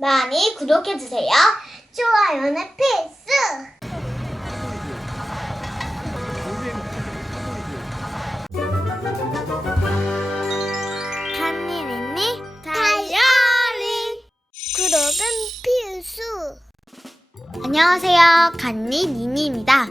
많이 구독해주세요. 좋아요는 필수! 한일 있니? 다이어리! 구독은 필수! 안녕하세요. 간니 니니입니다.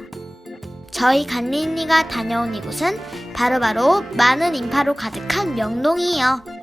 저희 간니 니가 다녀온 이곳은 바로바로 많은 인파로 가득한 명동이에요.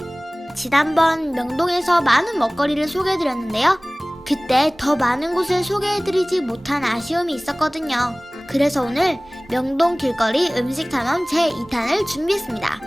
지난번 명동에서 많은 먹거리를 소개해드렸는데요. 그때 더 많은 곳을 소개해드리지 못한 아쉬움이 있었거든요. 그래서 오늘 명동 길거리 음식 탐험 제2탄을 준비했습니다.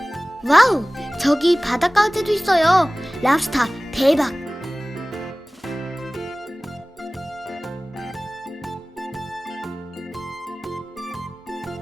와우! 저기 바닷가재도 있어요. 랍스타 대박!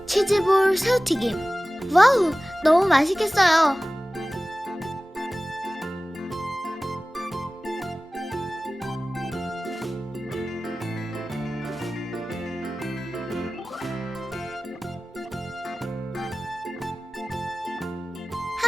치즈볼 새우튀김. 와우! 너무 맛있겠어요.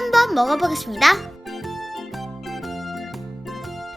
한번 먹어보겠습니다.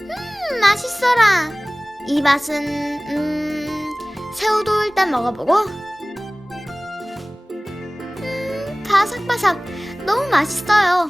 음, 맛있어라. 이 맛은, 음, 새우도 일단 먹어보고. 음, 바삭바삭. 너무 맛있어요.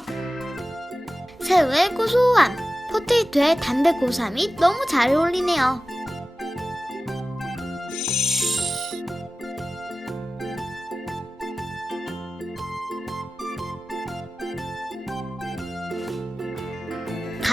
새우의 고소함, 포테이토의 담백 고소함이 너무 잘 어울리네요.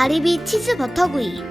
가리비 치즈 버터구이.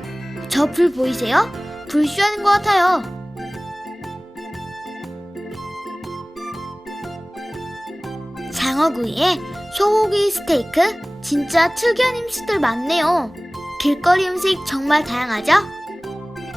저 불 보이세요? 불쇼하는 것 같아요. 장어구이에 소고기 스테이크. 진짜 특이한 음식들 많네요. 길거리 음식 정말 다양하죠?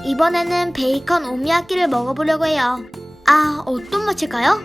이번에는 베이컨 오미야끼를 먹어보려고 해요. 아, 어떤 맛일까요?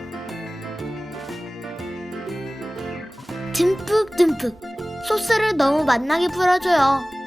듬뿍듬뿍. 소스를 너무 맛나게 풀어줘요.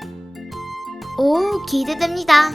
오, 기대됩니다.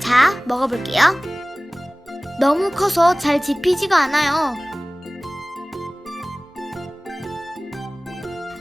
자, 먹어볼게요. 너무 커서 잘 집히지가 않아요.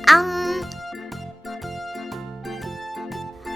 앙.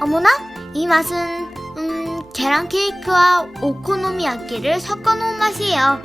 어머나, 이 맛은 음, 계란 케이크와 오코노미야끼를 섞어 놓은 맛이에요.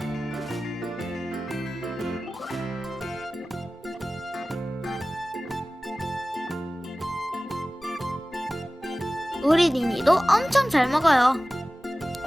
우리 니니도 엄청 잘 먹어요.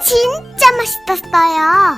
진짜 맛있었어요.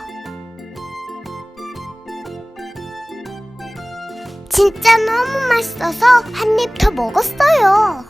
진짜 너무 맛있어서 한 입 더 먹었어요.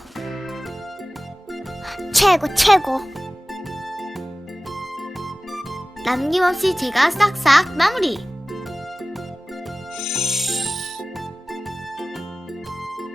최고 최고. 남김없이 제가 싹싹 마무리.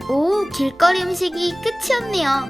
오, 길거리 음식이 끝이 없네요.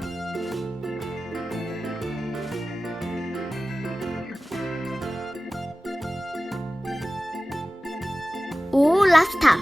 오, 랍스타.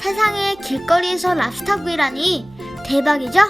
세상에 길거리에서 랍스타 구이라니 대박이죠?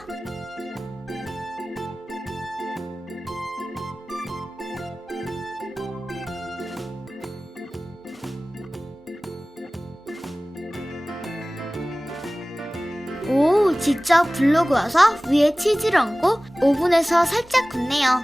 오, 직접 불로 구워서 위에 치즈를 얹고 오븐에서 살짝 굽네요.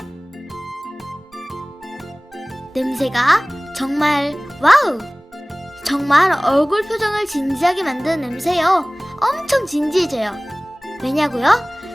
냄새가 정말 와우! 정말 얼굴 표정을 진지하게 만드는 냄새요. 엄청 진지해져요. 왜냐고요?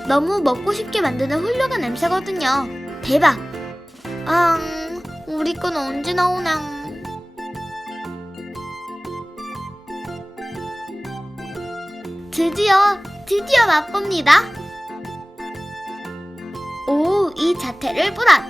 너무 먹고 싶게 만드는 훌륭한 냄새거든요. 대박! 아, 우리 건 언제 나오냐? 드디어, 드디어 맛봅니다. 오, 이 자태를 보라.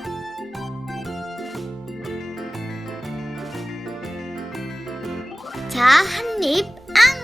자, 한 입, 앙!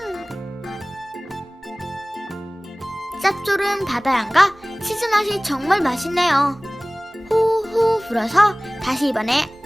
짭조름 바다향과 치즈 맛이 정말 맛있네요. 호호 불어서 다시 이번에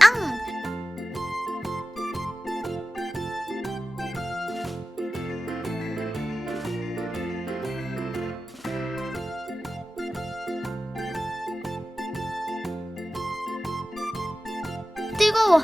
뜨거워.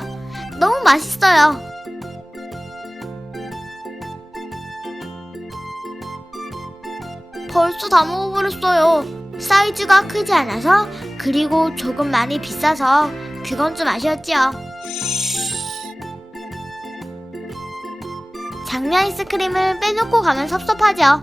너무 맛있어요. 벌써 다 먹어버렸어요. 사이즈가 크지 않아서 그리고 조금 많이 비싸서 그건 좀 아쉬웠지요. 장미 아이스크림을 빼놓고 가면 섭섭하죠.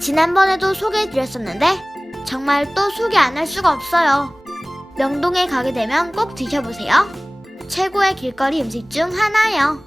지난번에도 소개해드렸었는데 정말 또 소개 안 할 수가 없어요. 명동에 가게 되면 꼭 드셔보세요. 최고의 길거리 음식 중 하나예요.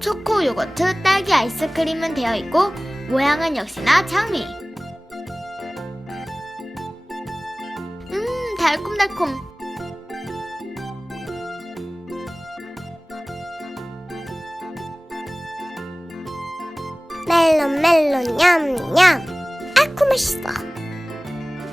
초코 요거트 딸기 아이스크림은 되어 있고 모양은 역시나 장미. 달콤달콤. 멜론 멜론 냠냠. 아쿠 맛있어.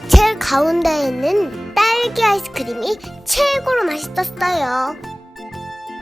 제일 가운데에 있는 딸기 아이스크림이 최고로 맛있었어요.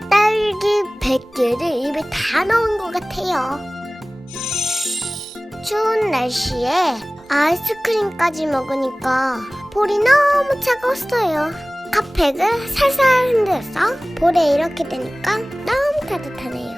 딸기 100개를 입에 다 넣은 것 같아요. 추운 날씨에 아이스크림까지 먹으니까 볼이 너무 차가웠어요 핫팩을 살살 흔들어서 볼에 이렇게 되니까 너무 따뜻하네요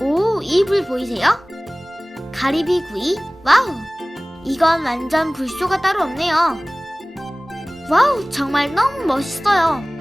오, 이불 보이세요? 가리비 구이? 와우! 이건 완전 불쇼가 따로 없네요. 와우, 정말 너무 멋있어요.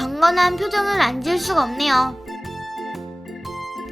경건한 표정을 안 지을 수가 없네요.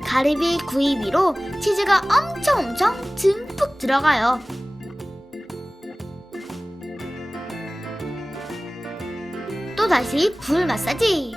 가리비 구이 위로 치즈가 엄청 엄청 듬뿍 들어가요. 또 다시 불 마사지.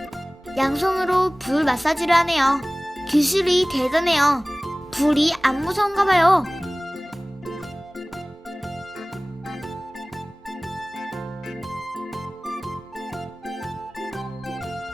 양손으로 불 마사지를 하네요. 기술이 대단해요. 불이 안 무서운가 봐요.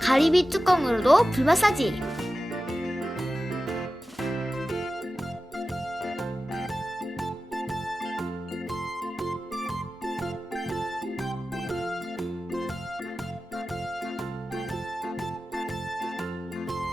가리비 뚜껑으로도 불 마사지.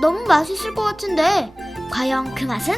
너무 맛있을 것 같은데 과연 그 맛은?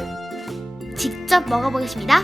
직접 먹어보겠습니다.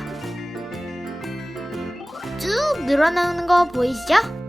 쭉 늘어나는 거 보이시죠?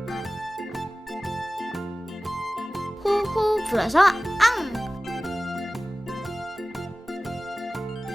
불어서 앙!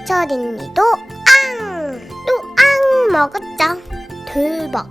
저린이도 앙! 또 앙 먹었죠. 대박.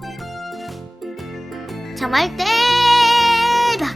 정말 대박!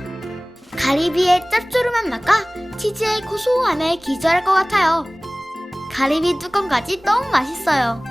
가리비의 짭조름한 맛과 치즈의 고소함에 기절할 것 같아요. 가리비 뚜껑까지 너무 맛있어요.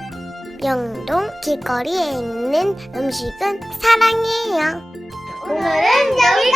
영동 길거리에 있는 음식은 사랑이에요. 오늘은 여기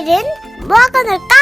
내일은 뭐하고 놀까?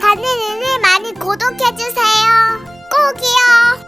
다니는 일 많이 구독해주세요. 꼭이요.